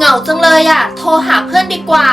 เหงาจังเลยอะโทรหาเพื่อนดีกว่า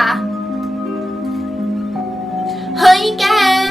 เฮ้ยแก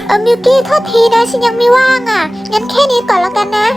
เออมิวกี้โทษทีนะฉันยังไม่ว่างอะ งั้นแค่นี้ก่อนแล้วกันนะ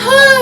เฮ้ย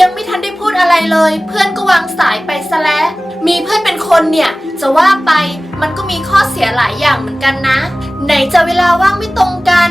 ยังไม่ทันได้พูดอะไรเลย เพื่อนก็วางสายไปซะแล้ว มีเพื่อนเป็นคนเนี่ย จะว่าไปมันก็มีข้อเสียหลายอย่างเหมือนกันนะ ไหนจะเวลาว่างไม่ตรงกัน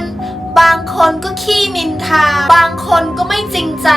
บางคนก็ขี้นินทา บางคนก็ไม่จริงใจ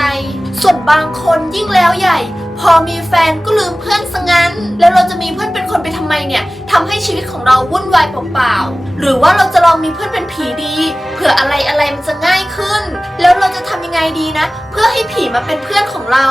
ส่วนบางคนยิ่งแล้วใหญ่ พอมีแฟนก็ลืมเพื่อนซะงั้น แล้วเราจะมีเพื่อนเป็นคนไปทำไมเนี่ยทำให้ชีวิตของเราวุ่นวายเปล่าๆหรือว่าเราจะลองมีเพื่อนเป็นผีดีเผื่ออะไรอะไรมันจะง่ายขึ้น แล้วเราจะทำยังไงดีนะ เพื่อให้ผีมาเป็นเพื่อนของเรา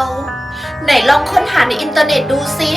ไหนลองค้นหาในอินเทอร์เน็ตดูสิ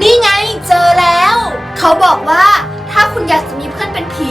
นี่ไงเจอแล้ว เขาบอกว่าถ้าคุณอยากจะมีเพื่อนเป็นผี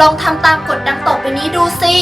ลองทำตามกฎดังต่อไปนี้ดูสิ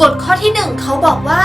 กฎข้อที่หนึ่งเขาบอกว่า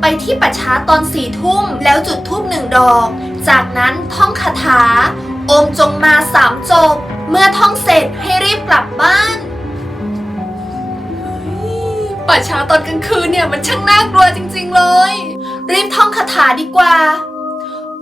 ไปที่ป่าช้าตอนสี่ทุ่มแล้วจุดทูบหนึ่งดอก จากนั้นท่องคาถาโอมจงมาสามจบ เมื่อท่องเสร็จให้รีบกลับบ้านเฮ้ยป่าช้าตอนกลางคืนเนี่ยมันช่างน่ากลัวจริงๆเลย รีบท่องคาถาดีกว่า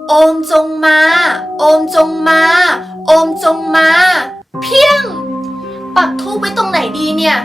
โอมจงมา โอมจงมา โอมจงมา เพียง ปักทูบไว้ตรงไหนดีเนี่ย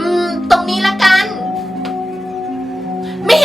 อืม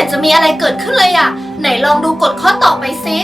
นจะมีอะไรเกิดขึ้นเลยอะไหนลองดูกฎข้อต่อไปซิ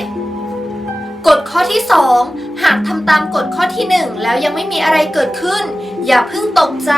กฎข้อที่ 2 หากทำตามกฎข้อที่ 1 แล้วยังไม่มีอะไรเกิดขึ้น อย่าเพิ่งตกใจ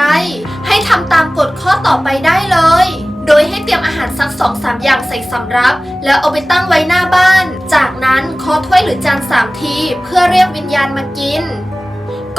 ให้ทำตามกฎข้อต่อไปได้เลย โดยให้เตรียมอาหารสักสองสามอย่างใส่สำรับ แล้วเอาไปตั้งไว้หน้าบ้าน จากนั้นเคาะถ้วยหรือจานสามทีเพื่อเรียกวิญญาณมากิน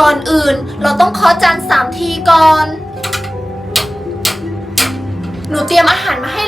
ก่อนอื่นเราต้องเคาะจานสามทีก่อน หนูเตรียมอาหารมาให้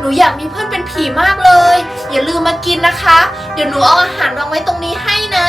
หนูอยากมีเพื่อนเป็นผีมากเลย อย่าลืมมากินนะคะ เดี๋ยวหนูเอาอาหารวางไว้ตรงนี้ให้นะ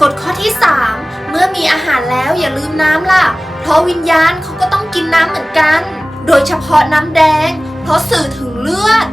กฎข้อที่ 3 เมื่อมีอาหารแล้วอย่าลืมน้ำล่ะ เพราะวิญญาณเขาก็ต้องกินน้ำเหมือนกัน โดยเฉพาะน้ำแดง เพราะสื่อถึงเลือด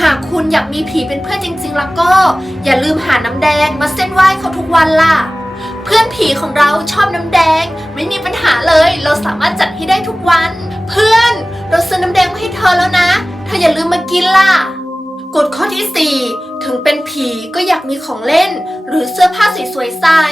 หากคุณอยากมีผีเป็นเพื่อนจริงๆ แล้วก็ อย่าลืมหาน้ำแดงมาเส้นไหว้เขาทุกวันล่ะ เพื่อนผีของเราชอบน้ำแดง ไม่มีปัญหาเลย เราสามารถจัดให้ได้ทุกวัน เพื่อนเราซื้อน้ำแดงมาให้เธอแล้วนะ เธออย่าลืมมากินล่ะ กฎข้อที่ 4 ถึงเป็นผีก็อยากมีของเล่น หรือเสื้อผ้าสวยๆใส่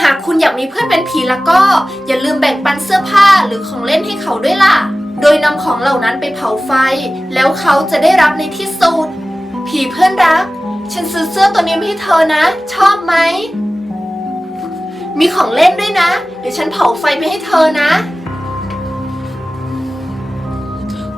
หากคุณอยากมีเพื่อนเป็นผีแล้วก็ อย่าลืมแบ่งปันเสื้อผ้าหรือของเล่นให้เขาด้วยล่ะ โดยนำของเหล่านั้นไปเผาไฟ แล้วเขาจะได้รับในที่สุด ผีเพื่อนรัก ฉันซื้อเสื้อตัวนี้มาให้เธอนะ ชอบไหม มีของเล่นด้วยนะ เดี๋ยวฉันเผาไฟไปให้เธอนะ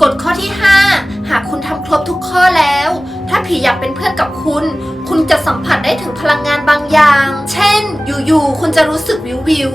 กฎข้อที่ 5 หากคุณทำครบทุกข้อแล้ว ถ้าผีอยากเป็นเพื่อนกับคุณ คุณจะสัมผัสได้ถึงพลังงานบางอย่าง เช่น อยู่ๆ คุณจะรู้สึกวิววิว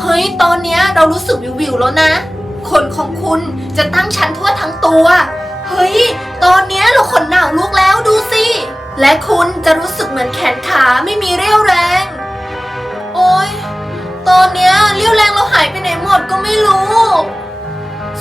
เฮ้ย ตอนเนี้ยเรารู้สึกวิววิวแล้วนะ ขนของคุณจะตั้งชั้นทั่วทั้งตัว เฮ้ย ตอนเนี้ยเราขนหนาวลุกแล้วดูสิ และคุณจะรู้สึกเหมือนแขนขาไม่มีเรี่ยวแรง โอ๊ยตอนเนี้ยเรี่ยวแรงเราหายไปไหนหมดก็ไม่รู้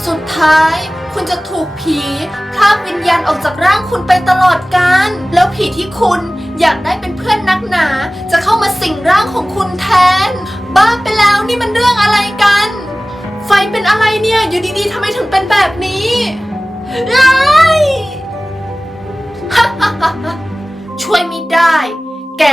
สุดท้าย คุณจะถูกผีพรากวิญญาณออกจากร่างคุณไปตลอดกาลแล้วผีที่คุณอยากได้เป็นเพื่อนนักหนา จะเข้ามาสิงร่างของคุณแทน บ้าไปแล้วนี่มันเรื่องอะไรกัน ไฟเป็นอะไรเนี่ยอยู่ดีๆทำไมถึงเป็นแบบนี้ไอ้ายช่วยไม่ได้ แก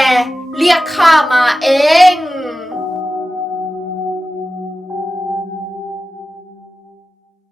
เรียกข้ามาเอง